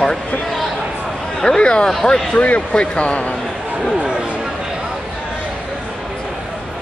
part. Th- Here we are, part three of QuakeCon.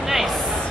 Nice.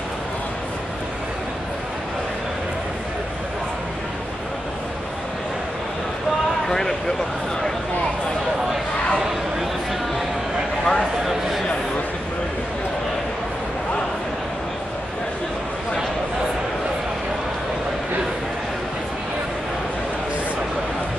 Trying to build up.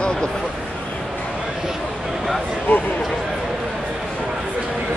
Oh, the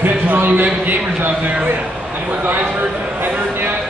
Pitch for all you ex gamers out there. Anyone guys heard, heard yet?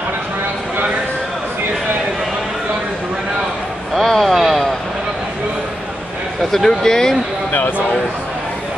Want to try out some gunners? CSA has 100 gunners to rent out. Ah, Coming up in June. that's a new game? No, it's old.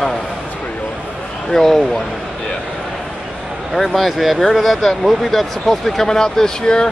Ah, It's pretty old. the old one. Yeah. That reminds me, have you heard of that, that movie that's supposed to be coming out this year?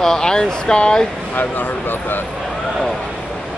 Uh, Iron Sky? I have not heard about that. Oh.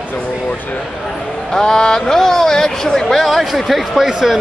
Is it World War II? Uh, no, actually, well, actually it takes place in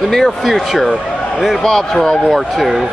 the near future. and It involves World War II.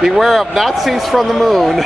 Beware of Nazis from the moon.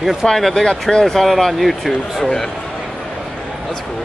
you can find it. They got trailers on it on YouTube. So, Okay. That's cool.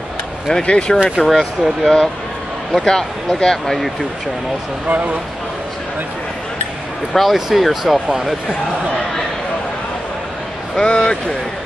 and in case you're interested, uh, look out, look at my YouTube channel. So I will. Thank you. you probably see yourself on it. okay.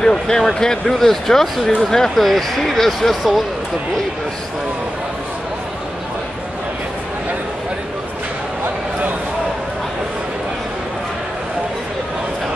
Video camera can't do this justice. You just have to see this just to, to believe this thing.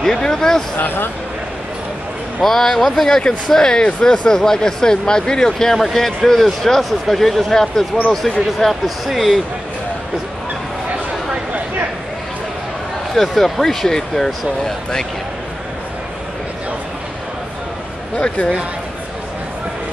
You do this? Uh-huh. Well, I, one thing I can say is this: is like I said, my video camera can't do this justice because you just have to. It's one of those things you just have to see, just, just to appreciate there. So. Yeah, thank you. Okay.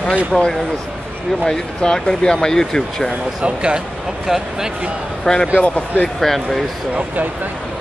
Well, you probably know this. You're my, it's not going to be on my YouTube channel, so Okay, okay, thank you. trying to build up a big fan base. So Okay, thank you.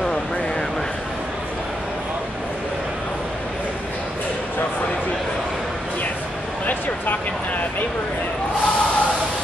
oh man, Yes. Last year we're talking uh, Maver and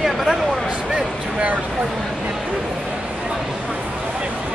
Yeah, but I don't want to spend two hours arguing with you.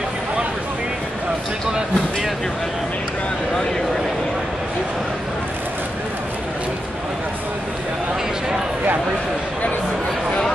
If you want for speed, uh, single SSD as your uh, main drive and audio ready. Yeah, pretty sure.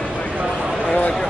I like it.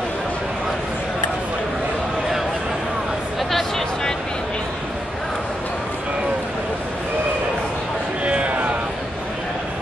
I thought she was trying to be amazing.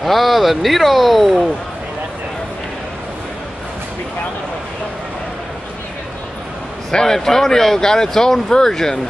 Ah, the needle. San My- my Antonio got its own version.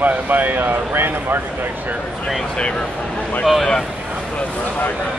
My, my uh, random architecture screensaver from Microsoft. Oh, yeah.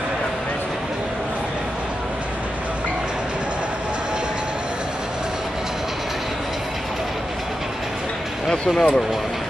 That's another one.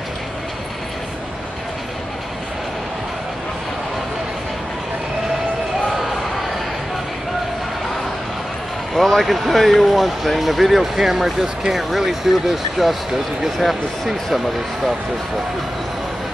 Well, I can tell you one thing, the video camera just can't really do this justice. You just have to see some of this stuff just to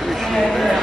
appreciate it.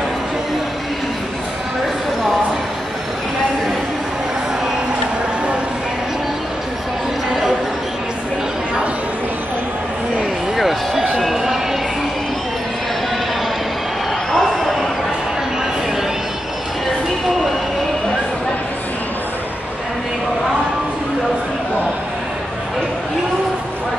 Hmm, you gotta see some of it.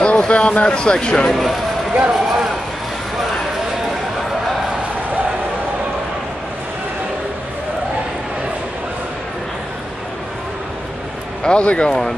close down that section. How's it going?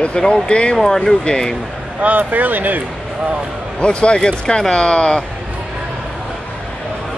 Is it an old game or a new game? Uh, fairly new. Looks like it's kind of.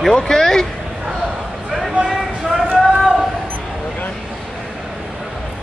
You okay?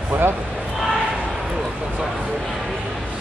What happened?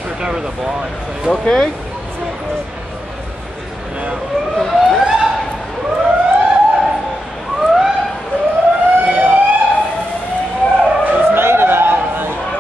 Tripped over the blind. You okay? It was made about a, a little over a year and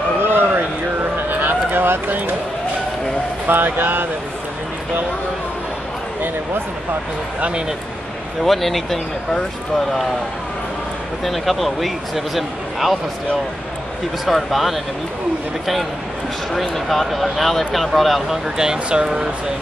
a little over a year and a half ago, I think, by a guy that was an indie developer. And it wasn't a popular. I mean, it there wasn't anything at first, but uh, within a couple of weeks, it was in alpha still. People started buying it, and it became extremely popular. Now they've kind of brought out Hunger Games servers and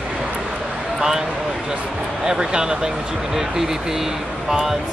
mine, just every kind of thing that you can do, PvP mods.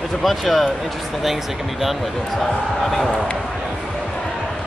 There's a bunch of interesting things that can be done with it. So, I mean,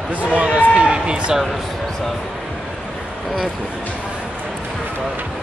this is one of those PvP servers. So,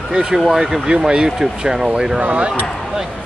In case you want, you can view my YouTube channel later all on. right,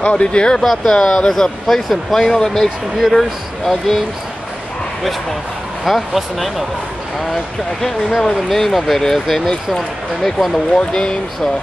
Oh, did you hear about the? There's a place in Plano that makes computers uh, games. Which one? Huh? What's the name of it? I I can't remember the name of it. Is they make some? They make one of the war games. Uh,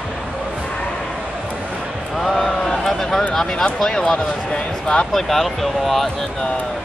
Uh, I haven't heard. I mean, I play a lot of those games, but I play Battlefield a lot, and uh,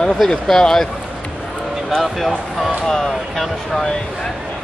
I don't think it's bad. I mean, Battlefield, uh, Counter Strike,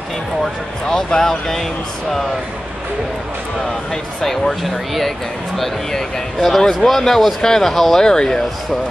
Team Fortress, all Valve games. Uh, uh, hate to say Origin or EA games, but EA games. yeah, there was Nice one that was kind of hilarious. Uh,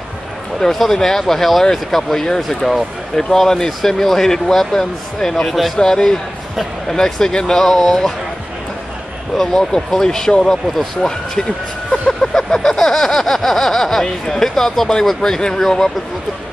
there was something that happened with hilarious a couple of years ago. They brought in these simulated weapons, you know, Did for they? study. the next thing you know, the local police showed up with a SWAT team. There you go. they thought somebody was bringing in real weapons.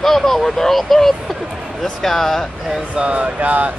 No, no, they're all, they're all. This guy has uh, got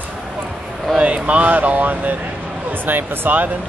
a mod on that is named Poseidon,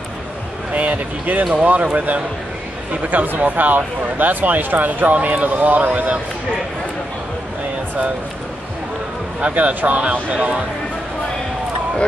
and if you get in the water with him, he becomes more powerful. That's why he's trying to draw me into the water with him. And so I've got a Tron outfit on.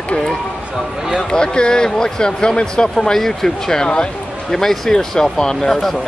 Okay. So, but yeah. Okay. Well, like I said, I'm filming stuff for my YouTube channel. Right. You may see yourself on there. So.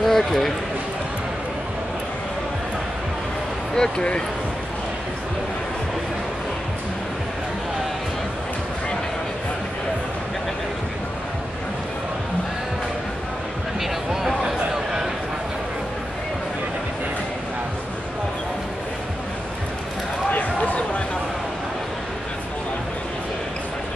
okay. Okay.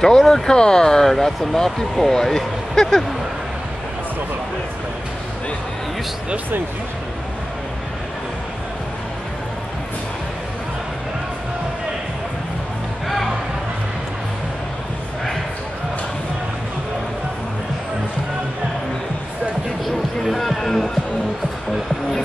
Stole car. That's a naughty boy. those things used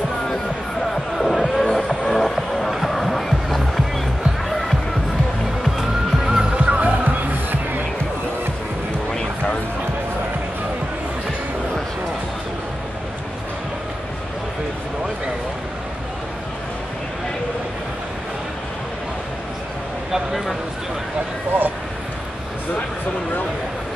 to. Got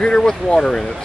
computer with water in it.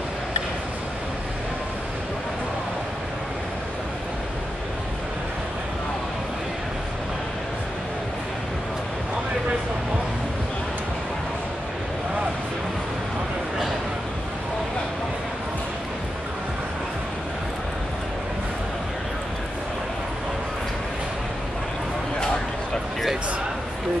Like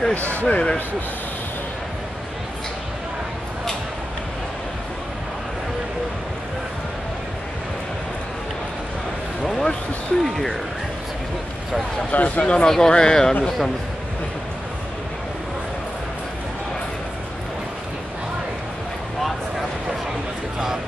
I say, there's this. So much to see here. Sorry, I'm sorry. Just- no, no, go ahead. I'm just. I'm, Let's get top.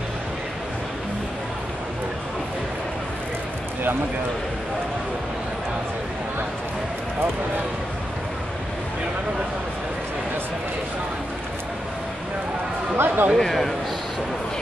Yeah, I'm gonna go. You might know this one. yeah, so much.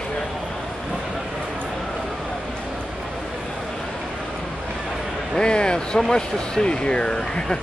Man, so much to see here.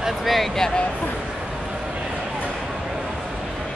That's very ghetto.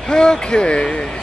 Okay.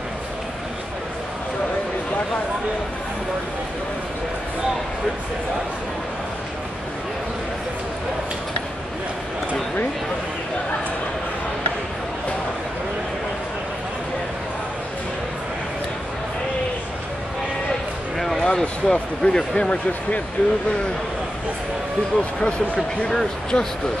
Lot of stuff the video camera just can't do the people's custom computers justice.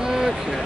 Okay.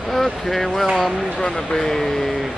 Okay. Okay, well, I'm gonna be.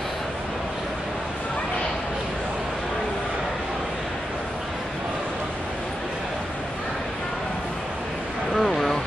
Oh well.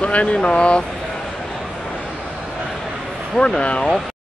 Signing off for now.